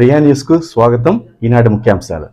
ప్రియా న్యూస్కు స్వాగతం. ఈనాటి ముఖ్యాంశాలు.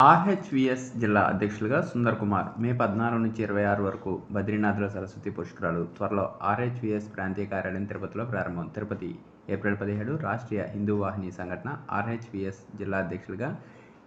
ఆర్హెచ్విఎస్ జిల్లా అధ్యక్షులుగా సుందర్ కుమార్ మే పద్నాలుగు నుంచి ఇరవై ఆరు వరకు బద్రీనాథ్లో సరస్వతి పుష్కరాలు త్వరలో ఆర్హెచ్విఎస్ ప్రాంతీయ కార్యాలయం తిరుపతిలో ప్రారంభం. తిరుపతి ఏప్రిల్ పదిహేడు రాష్ట్రీయ హిందూ వాహిని సంఘటన ఆర్హెచ్విఎస్ జిల్లా అధ్యక్షులుగా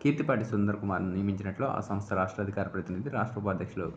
కీర్తిపాటి సుందర్ కుమార్ నియమించినట్లు ఆ సంస్థ రాష్ట్ర అధికార ప్రతినిధి రాష్ట్ర ఉపాధ్యక్షులు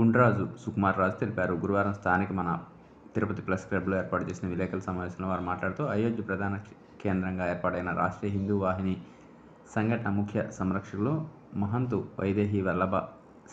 గుండ్రాజు సుకుమార్ రాజు తెలిపారు. గురువారం స్థానిక మన తిరుపతి ప్లస్ క్లబ్లో ఏర్పాటు చేసిన విలేకరుల సమావేశంలో వారు మాట్లాడుతూ అయోధ్య ప్రధాన కేంద్రంగా ఏర్పాటైన రాష్ట్రీయ హిందూ వాహిని సంఘటన ముఖ్య సంరక్షకులు మహంతు వైదేహి వల్లభ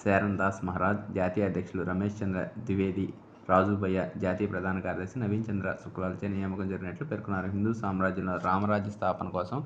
శరణ్ దాస్ మహారాజ్ జాతీయ అధ్యక్షులు రమేష్ చంద్ర ద్వివేది రాజుబయ్య జాతీయ ప్రధాన కార్యదర్శి నవీన్ చంద్ర శుక్లాలచే నియామకం జరిగినట్లు పేర్కొన్నారు. హిందూ సామ్రాజ్యంలో రామరాజ్య స్థాపన కోసం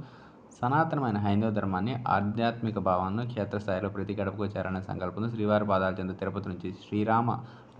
సనాతనమైన హైందవ ధర్మాన్ని ఆధ్యాత్మిక భావాలను క్షేత్రస్థాయిలో ప్రతి గడపకు చేరాలనే సంకల్పంతో శ్రీవారి పాదాల చెందు తిరుపతి నుంచి శ్రీరామ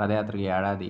రథయాత్రకు ఏడాది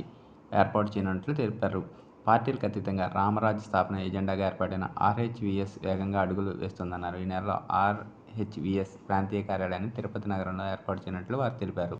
ఏర్పాటు చేయనున్నట్లు తెలిపారు. పార్టీలకు అతీతంగా రామరాజ్ స్థాపన ఎజెండాగా ఏర్పడిన ఆర్హెచ్విఎస్ వేగంగా అడుగులు వేస్తుందన్నారు. ఈ నెలలో ఆర్హెచ్విఎస్ ప్రాంతీయ కార్యాలయాన్ని తిరుపతి నగరంలో ఏర్పాటు చేయనట్లు వారు తెలిపారు.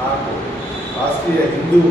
నాకు రాష్ట్రీయ హిందూ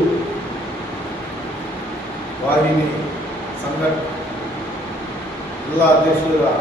వాహిని సంఘటన జిల్లా అధ్యక్షులుగా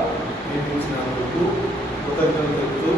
నియమించినందుకు కృతజ్ఞతలు చెబుతూ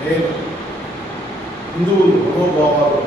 నేను హిందువులు మనోభావాలు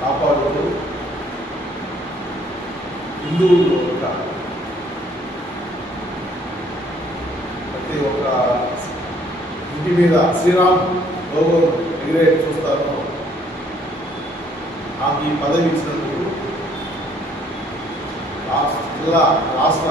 కాపాడుతూ హిందువులు ఒక ప్రతి ఒక్క ఇంటి మీద శ్రీరామ్ లోగో ఎగిరే చూస్తాను. నాకు ఈ పదవి ఇచ్చినందుకు జిల్లా రాష్ట్ర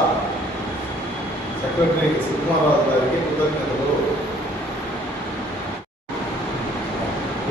సెక్రటరీ సుకుమారరాజు గారికి కృతజ్ఞతలు.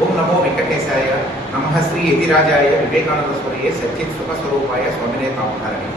ఓం నమో వెంకటేశాయ నమ శ్రీ యతిరాజాయ వివేకానంద స్వరయే సత్య సుఖ స్వరూపాయ స్వామినే తామహారణి.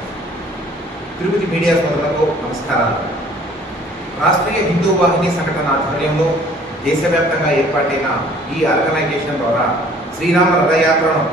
తిరుపతి మీడియా సోదరులకు నమస్కారాలు. రాష్ట్రీయ హిందూ వాహిని సంఘటన ఆధ్వర్యంలో దేశవ్యాప్తంగా ఏర్పాటైన ఈ ఆర్గనైజేషన్ ద్వారా శ్రీరామ రథయాత్రను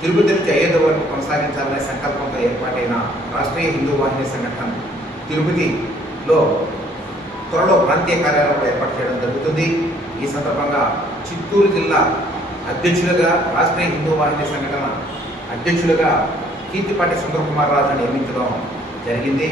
తిరుపతి నుంచి అయోధ్య వరకు కొనసాగించాలనే సంకల్పంతో ఏర్పాటైన రాష్ట్రీయ హిందూ వాహిని సంఘటన తిరుపతి లో త్వరలో ప్రాంతీయ కార్యాలయం ఏర్పాటు చేయడం జరుగుతుంది. ఈ సందర్భంగా చిత్తూరు జిల్లా అధ్యక్షులుగా రాష్ట్రీయ హిందూ వాహిని సంఘటన అధ్యక్షులుగా కీర్తిపాటి సుందర్ కుమార్ రాజు నియమించడం జరిగింది.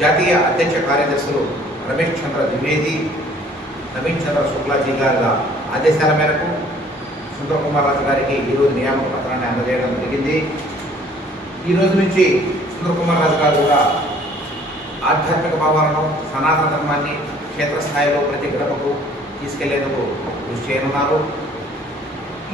జాతీయ అధ్యక్ష కార్యదర్శులు రమేష్ చంద్ర ద్వివేది నవీన్ చంద్ర శుక్లాజీ గారి ఆదేశాల మేరకు సుందర్ కుమార్ రాజు గారికి ఈరోజు నియామక పత్రాన్ని అందజేయడం జరిగింది. ఈ రోజు నుంచి సుందర్ కుమార్ రాజు గారు కూడా ఆధ్యాత్మిక భావాలను సనాతన ధర్మాన్ని క్షేత్రస్థాయిలో ప్రతి గడపకు తీసుకెళ్ళేందుకు కృషి చేయనున్నారు.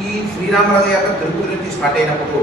ఈ శ్రీరామ రథయాత్ర తిరుపతి నుంచి స్టార్ట్ అయినప్పుడు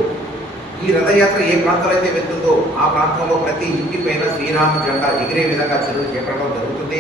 ఈ రథయాత్ర ఏ ప్రాంతంలో అయితే వెళ్తుందో ఆ ప్రాంతంలో ప్రతి ఇంటి పైన శ్రీరామ జెండా ఎగిరే విధంగా చర్యలు చేపట్టడం జరుగుతుంది.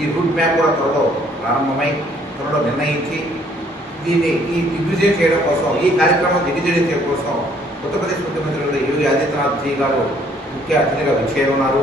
ఈ రూట్ మ్యాప్ కూడా త్వరలో ప్రారంభమై త్వరలో నిర్ణయించి దీన్ని ఈ దిగ్విజయం చేయడం కోసం ఈ కార్యక్రమం దిగ్విజయం చేయడం కోసం ఉత్తరప్రదేశ్ ముఖ్యమంత్రి యోగి ఆదిత్యనాథ్ జీ గారు ముఖ్య అతిథిగా విచ్చేరున్నారు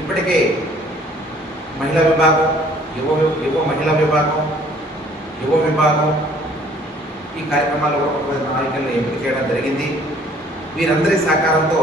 ఇప్పటికే మహిళా విభాగం యువ యువ మహిళా విభాగం యువ విభాగం ఈ కార్యక్రమాల్లో కొంతమంది నాయకులను ఎంపిక చేయడం జరిగింది. వీరందరి సహకారంతో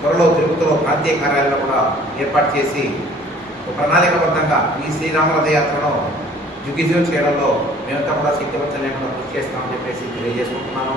త్వరలో తిరుపతిలో ప్రాంతీయ కార్యాలయం కూడా ఏర్పాటు చేసి ఒక ప్రణాళికబద్ధంగా ఈ శ్రీరామరథ యాత్రను జుగిజీవం చేయడంలో మేమంతా కూడా శక్తివంతం లేకుండా కృషి చేస్తామని చెప్పేసి తెలియజేసుకుంటున్నాను.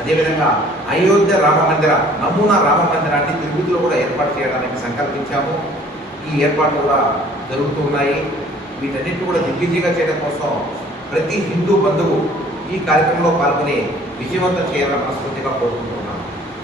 అదేవిధంగా అయోధ్య రామ మందిర నమూనా రామ మందిరాన్ని తిరుపతిలో కూడా ఏర్పాటు చేయడానికి సంకల్పించాము. ఈ ఏర్పాట్లు కూడా జరుగుతూ ఉన్నాయి. వీటన్నిటిని కూడా దిగ్విజయంగా చేయడం కోసం ప్రతి హిందూ బంధువు ఈ కార్యక్రమంలో పాల్గొని విజయవంతం చేయాలని మనస్ఫూర్తిగా కోరుకుంటున్నాను.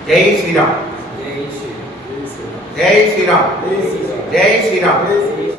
జై శ్రీరామ్. జై శ్రీరామ్. జై శ్రీరామ్. జై శ్రీరామ్. జై శ్రీరామ్. జై శ్రీరామ్.